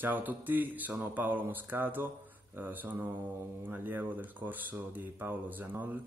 Ciao a tutti, sono Paolo Moscato, eh, sono un allievo del corso di Paolo Zanol,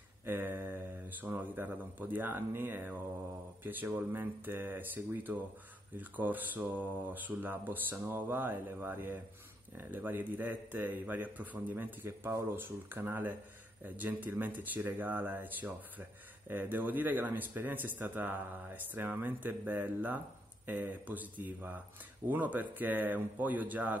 eh, suono la chitarra da un po' di anni e ho piacevolmente seguito il corso sulla bossa nova e le varie, eh, le varie dirette, i vari approfondimenti che Paolo sul canale eh, gentilmente ci regala e ci offre. Devo dire che la mia esperienza è stata estremamente bella e positiva. Uno perché un po' io già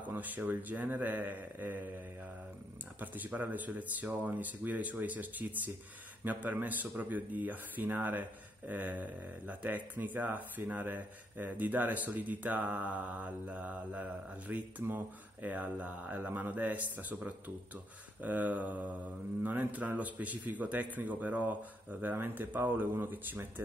conoscevo il genere e a, a partecipare alle sue lezioni, seguire i suoi esercizi mi ha permesso proprio di affinare eh, la tecnica, affinare, eh, di dare solidità al, al, al ritmo e alla, alla, mano destra soprattutto. Eh, non entro nello specifico tecnico, però eh, veramente Paolo è uno che ci mette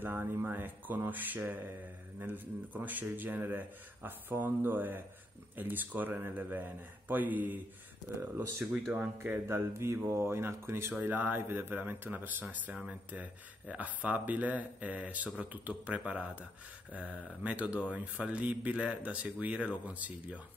l'anima e conosce, nel, conosce il genere a fondo e, e gli scorre nelle vene. Poi eh, l'ho seguito anche dal vivo in alcuni suoi live ed è veramente una persona estremamente eh, affabile e soprattutto preparata. Eh, metodo infallibile da seguire, lo consiglio.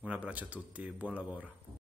Un abbraccio a tutti, buon lavoro.